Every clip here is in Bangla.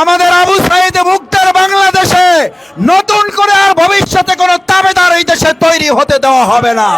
আমাদের আবু সাইদ মুক্তার বাংলাদেশে নতুন করে আর ভবিষ্যতে কোনো তাবেদার এই দেশে তৈরি হতে দেওয়া হবে না।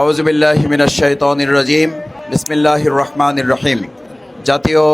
আউজুবিল্লাহি মিনাশ রাজিম। বিসমিল্লাহির রহমানির রহিম। জাতীয়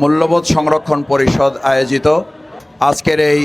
মূল্যবোধ সংরক্ষণ পরিষদ আয়োজিত আজকের এই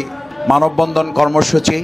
মানববন্ধন কর্মসূচি।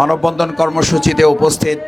মানববন্ধন কর্মসূচিতে উপস্থিত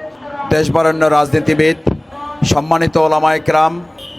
দেশবরেণ্য রাজনীতিবিদ, সম্মানিত ওলামায় ক্রাম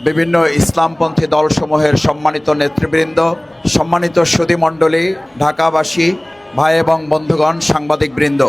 বিভিন্ন ইসলামপন্থী দলসমূহের সম্মানিত নেতৃবৃন্দ, সম্মানিত সুধীমণ্ডলী, ঢাকাবাসী, ভাই এবং বন্ধুগণ, সাংবাদিকবৃন্দ।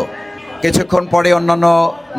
কিছুক্ষণ পরে অন্যান্য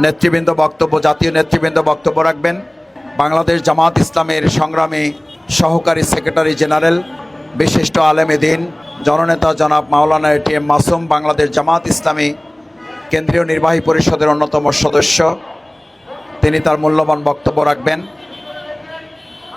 নেতৃবৃন্দ বক্তব্য, জাতীয় নেতৃবৃন্দ বক্তব্য রাখবেন। বাংলাদেশ জামাত ইসলামের সংগ্রামী সহকারী সেক্রেটারি জেনারেল, বিশিষ্ট আলেম দিন জননেতা জনাব মাওলানা এটিএম মাসুম, বাংলাদেশ জামাত ইসলামী কেন্দ্রীয় নির্বাহী পরিষদের অন্যতম সদস্য। তিনি তার মূল্যবান বক্তব্য রাখবেন।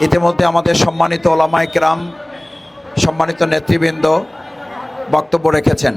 ইতিমধ্যে আমাদের সম্মানিত ওলামাই কেরাম, সম্মানিত নেতৃবৃন্দ বক্তব্য রেখেছেন।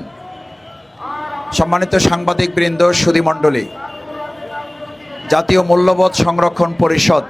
সম্মানিত সাংবাদিকবৃন্দ সুধীমণ্ডলী জাতীয় মূল্যবোধ সংরক্ষণ পরিষদ,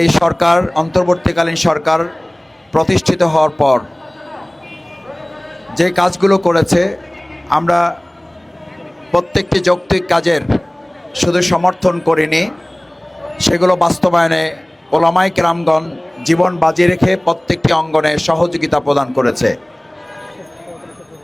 এই সরকার, অন্তর্বর্তীকালীন সরকার প্রতিষ্ঠিত হওয়ার পর যে কাজগুলো করেছে, আমরা প্রত্যেকটি যৌক্তিক কাজের শুধু সমর্থন করিনি, সেগুলো বাস্তবায়নে ওলামাই কেরামগণ জীবন বাজি রেখে প্রত্যেকটি অঙ্গনে সহযোগিতা প্রদান করেছে।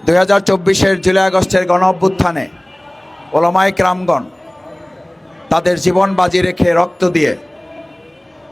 দুই হাজার চব্বিশের জুলাই আগস্টের গণ অভ্যুত্থানে ওলামাই কেরামগণ তাদের জীবন বাজি রেখে রক্ত দিয়ে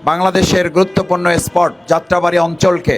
বাংলাদেশের গুরুত্বপূর্ণ স্পট যাত্রাবাড়ি অঞ্চলকে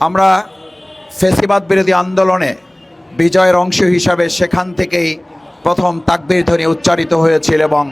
আমরা ফেসিবাদ বিরোধী আন্দোলনে বিজয়ের অংশ হিসাবে সেখান থেকেই প্রথম তাকবীর ধ্বনি উচ্চারিত হয়েছিল এবং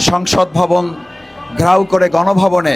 সংসদ ভবন ঘেরাও করে গণভবনে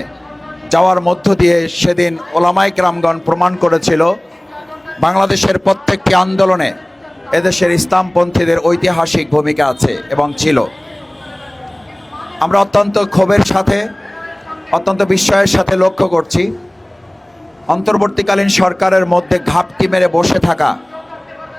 যাওয়ার মধ্য দিয়ে সেদিন ওলামাইক রামগণ প্রমাণ করেছিল, বাংলাদেশের প্রত্যেকটি আন্দোলনে এদেশের ইসলামপন্থীদের ঐতিহাসিক ভূমিকা আছে এবং ছিল। আমরা অত্যন্ত ক্ষোভের সাথে, অত্যন্ত বিস্ময়ের সাথে লক্ষ্য করছি, অন্তর্বর্তীকালীন সরকারের মধ্যে ঘাপটি মেরে বসে থাকা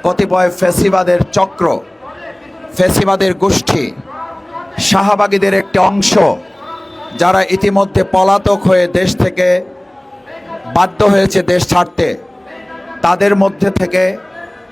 কতিপয় ফেসিবাদের চক্র, ফেসিবাদের গোষ্ঠী, শাহবাগীদের একটি অংশ যারা ইতিমধ্যে পলাতক হয়ে দেশ থেকে বাধ্য হয়েছে দেশ ছাড়তে, তাদের মধ্যে থেকে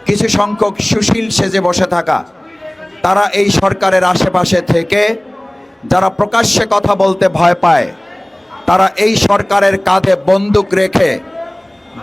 কিছু সংখ্যক সুশীল সেজে বসে থাকা, তারা এই সরকারের আশেপাশে থেকে যারা প্রকাশ্যে কথা বলতে ভয় পায়, তারা এই সরকারের কাঁধে বন্দুক রেখে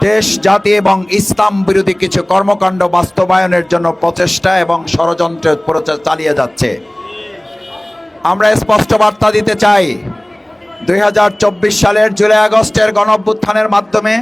দেশ, জাতি এবং ইসলাম বিরোধী কিছু কর্মকাণ্ড বাস্তবায়নের জন্য প্রচেষ্টা এবং ষড়যন্ত্রের প্রচার চালিয়ে যাচ্ছে। আমরা স্পষ্ট বার্তা দিতে চাই দুই হাজার চব্বিশ সালের জুলাই আগস্টের গণঅভ্যুত্থানের মাধ্যমে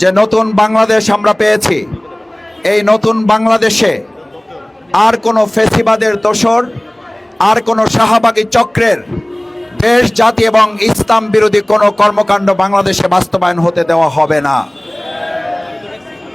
যে নতুন বাংলাদেশ আমরা পেয়েছি, এই নতুন বাংলাদেশে আর কোনো ফেসিবাদের দোসর, আর কোনো শাহবাগী চক্রের দেশ, জাতি এবং ইসলাম বিরোধী কোনো কর্মকাণ্ড বাংলাদেশে বাস্তবায়ন হতে দেওয়া হবে না।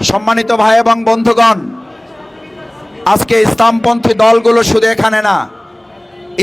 সম্মানিত ভাই এবং বন্ধুগণ, আজকে ইসলামপন্থী দলগুলো শুধু এখানে না,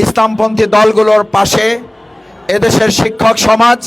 ইসলামপন্থী দলগুলোর পাশে এদেশের শিক্ষক সমাজ,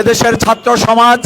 এদেশের ছাত্র সমাজ,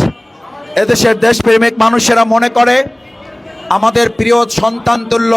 এদেশের দেশপ্রেমিক মানুষেরা মনে করে, আমাদের প্রিয় সন্তানতুল্য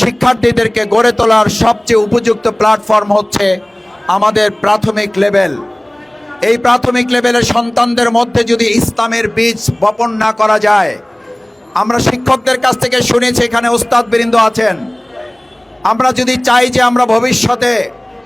শিক্ষার্থীদেরকে গড়ে তোলার সবচেয়ে উপযুক্ত প্ল্যাটফর্ম হচ্ছে আমাদের প্রাথমিক লেভেল এই প্রাথমিক লেভেলের সন্তানদের মধ্যে যদি ইসলামের বীজ বপন না করা যায়, আমরা শিক্ষকদের কাছ থেকে শুনেছি এখানে ওস্তাদ বৃন্দ আছেন, আমরা যদি চাই যে আমরা ভবিষ্যতে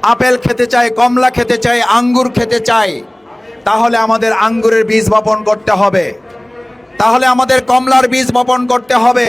আপেল খেতে চাই কমলা খেতে চাই আঙ্গুর খেতে চাই তাহলে আমাদের আঙ্গুরের বীজ বপন করতে হবে। তাহলে আমাদের কমলার বীজ বপন করতে হবে।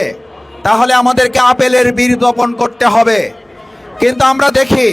তাহলে আমাদেরকে আপেলের বীজ বপন করতে হবে। কিন্তু আমরা দেখি,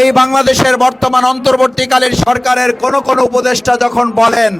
এই বাংলাদেশের বর্তমান অন্তর্বর্তীকালীন সরকারের কোন কোন উপদেষ্টা যখন বলেন,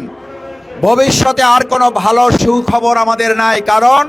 ভবিষ্যতে আর কোনো ভালো সুখবর আমাদের নাই, কারণ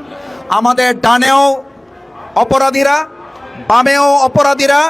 আমাদের ডানেও অপরাধীরা, বামেও অপরাধীরা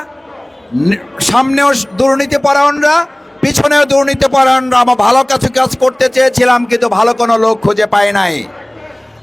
সামনেও দুর্নীতিপরায়ণরা পিছনেও দুর্নীতিপরায়ণরা আমরা ভালো কিছু কাজ করতে চেয়েছিলাম, কিন্তু ভালো কোনো লোক খুঁজে পাই নাই।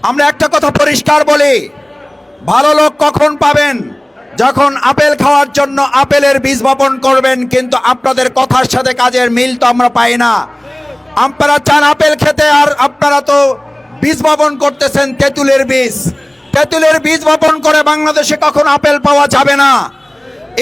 আমরা একটা কথা পরিষ্কার বলি, ভালো লোক কখন পাবেন? যখন আপেল খাওয়ার জন্য আপেলের বীজ বপন করবেন, কিন্তু আপনাদের কথার সাথে কাজের মিল তো আমরা পাই না। আপনারা চান আপেল খেতে, আর আপনারা তো বীজ বপন করতেছেন তেঁতুলের বীজ। তেঁতুলের বীজ বপন করে বাংলাদেশে কখন আপেল পাওয়া যাবে না?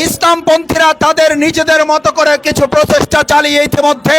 ইসলামপন্থীরা তাদের নিজেদের মতো করে কিছু প্রচেষ্টা চালিয়ে ইতিমধ্যে।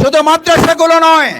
শুধু মাদ্রাসাগুলো নয়,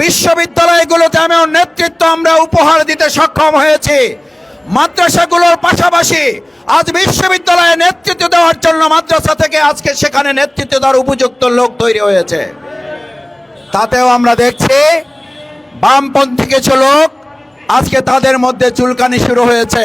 বিশ্ববিদ্যালয়গুলোতে এমন নেতৃত্ব আমরা উপহার দিতে সক্ষম হয়েছি। মাদ্রাসাগুলোর পাশাপাশি আজ বিশ্ববিদ্যালয়ে নেতৃত্ব দেওয়ার জন্য মাদ্রাসা থেকে আজকে সেখানে নেতৃত্ব দেওয়ার উপযুক্ত লোক তৈরি হয়েছে। তাতেও আমরা দেখছি, বামপন্থী কিছু লোক আজকে তাদের মধ্যে চুলকানি শুরু হয়েছে।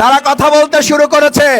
তারা কথা বলতে শুরু করেছে।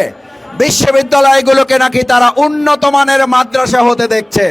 বিশ্ববিদ্যালয়গুলোকে নাকি তারা উন্নত মানের মাদ্রাসা হতে দেখছে।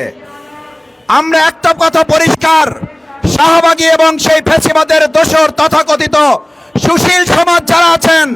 আমরা একটা কথা পরিষ্কার, শাহবাগী এবং সেই ফেসিবাদের দোষর তথাকথিত সুশীল সমাজ যারা আছেন,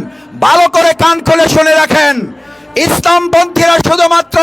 ভালো করে কান খুলে শুনে রাখেন। ইসলামপন্থীরা শুধুমাত্র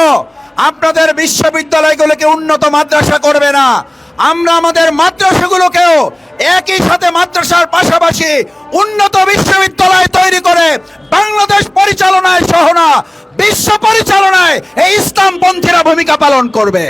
আপনাদের বিশ্ববিদ্যালয়গুলোকে উন্নত মাদ্রাসা করবে না, আমরা আমাদের মাদ্রাসাগুলোকেও একই সাথে মাদ্রাসার পাশাপাশি উন্নত বিশ্ববিদ্যালয় তৈরি করে বাংলাদেশ পরিচালনায় সহ না, বিশ্ব পরিচালনায় এই ইসলামপন্থীরা ভূমিকা পালন করবে।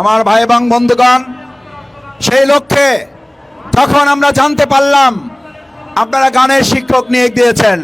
আমার ভাই এবং বন্ধুগণ, সেই লক্ষ্যে তখন আমরা জানতে পারলাম, আপনারা গানের শিক্ষক নিয়োগ দিয়েছেন,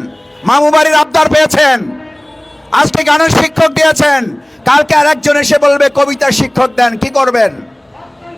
মামু বাড়ির আবদার পেয়েছেন, আজকে গানের শিক্ষক দিয়েছেন, কালকে আর একজন এসে বলবে কবিতার শিক্ষক দেন, কি করবেন?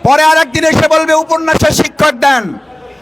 পরে আর একদিন এসে বলবে, উপন্যাসের শিক্ষক দেন।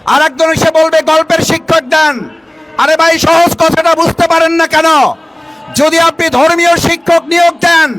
আর একজন এসে বলবে, গল্পের শিক্ষক দেন। আরে ভাই, সহজ কথাটা বুঝতে পারেন না কেন? যদি আপনি ধর্মীয় শিক্ষক নিয়োগ দেন,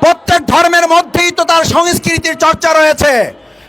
প্রত্যেক ধর্মের মধ্যেই তো তার সংস্কৃতির চর্চা রয়েছে।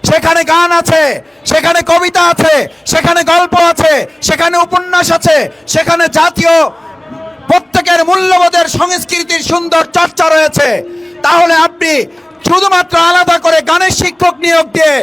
সেখানে গান আছে, সেখানে কবিতা আছে, সেখানে গল্প আছে, সেখানে উপন্যাস আছে, সেখানে জাতীয় প্রত্যেকের মূল্যবোধের সংস্কৃতির সুন্দর চর্চা রয়েছে। তাহলে আপনি শুধুমাত্র আলাদা করে গানের শিক্ষক নিয়োগ দিয়ে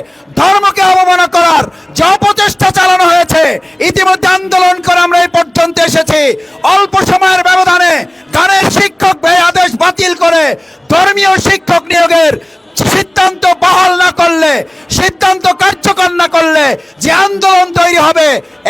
ধর্মকে অবমাননা করার যে অপচেষ্টা চালানো হয়েছে, ইতিমধ্যে আন্দোলন করে আমরা এই পর্যন্ত এসেছি। অল্প সময়ের ব্যবধানে গানের শিক্ষক ব্যয় আদেশ বাতিল করে ধর্মীয় শিক্ষক নিয়োগের সিদ্ধান্ত বহাল না করলে, সিদ্ধান্ত কার্যকর না করলে যে আন্দোলন তৈরি হবে,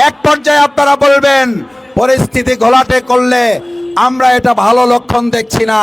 এক পর্যায়ে আপনারা বলবেন, পরিস্থিতি ঘোলাটে করলে আমরা এটা ভালো লক্ষণ দেখছি না।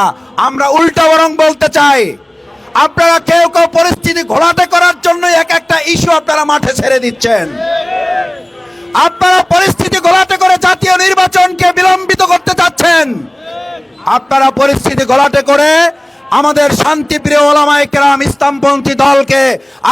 আমরা উল্টা বরং বলতে চাই আপনারা কেউ কেউ পরিস্থিতি ঘোলাটে করার জন্য এক একটা ইস্যু আপনারা মাঠে ছেড়ে দিচ্ছেন। আপনারা পরিস্থিতি ঘোলাটে করে জাতীয় নির্বাচনকে বিলম্বিত করতে চাচ্ছেন আপনারা পরিস্থিতি ঘোলাটে করে আমাদের শান্তিপ্রিয় ওলামায়ে কেরাম ইসলামপন্থী দলকে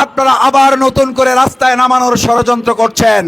আপনারা আবার নতুন করে রাস্তায় নামানোর ষড়যন্ত্র করছেন।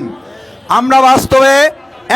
আমরা বাস্তবে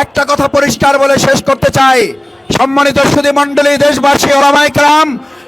একটা কথা পরিষ্কার বলে শেষ করতে চাই। সম্মানিত সুধী মণ্ডলী দেশবাসী, ওলামায়ে কেরাম,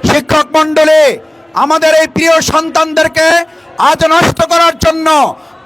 শিক্ষক মণ্ডলী আমাদের এই প্রিয় সন্তানদেরকে আজ নষ্ট করার জন্য,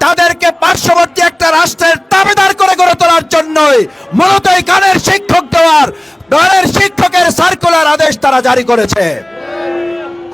তাদেরকে পার্শ্ববর্তী একটা রাষ্ট্রের দাবিদার করে গড়ে তোলার জন্যই মূলত এই গানের শিক্ষক দেওয়ার, গানের শিক্ষকের সার্কুলার আদেশ তারা জারি করেছে।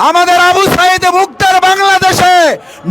আমাদের আবু সাইদ মুক্তার বাংলাদেশে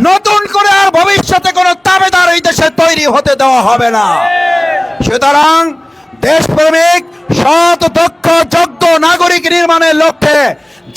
নতুন করে আর ভবিষ্যতে কোনো দাবেদার এই দেশে তৈরি হতে দেওয়া হবে না। সুতরাং দেশপ্রেমিক, সৎ, দক্ষ, যোগ্য নাগরিক নির্মাণের লক্ষ্যে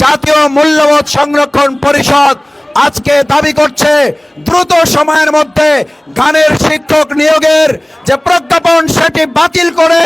জাতীয় মূল্যবোধ সংরক্ষণ পরিষদ আজকে দাবি করছে দ্রুত সময়ের মধ্যে গানের শিক্ষক নিয়োগের যে প্রজ্ঞাপন সেটি বাতিল করে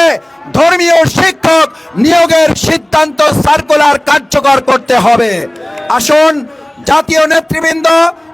ধর্মীয় শিক্ষক নিয়োগের সিদ্ধান্ত সার্কুলার কার্যকর করতে হবে। আসুন, জাতীয় নেতৃবৃন্দ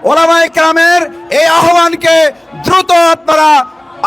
ওলামাই গ্রামের এই আহ্বানকে দ্রুত আপনারা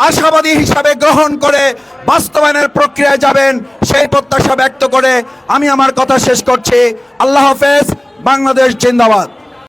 আশাবাদী হিসাবে গ্রহণ করে বাস্তবায়নের প্রক্রিয়ায় যাবেন, সেই প্রত্যাশা ব্যক্ত করে আমি আমার কথা শেষ করছি। আল্লাহ হাফেজ, বাংলাদেশ জিন্দাবাদ।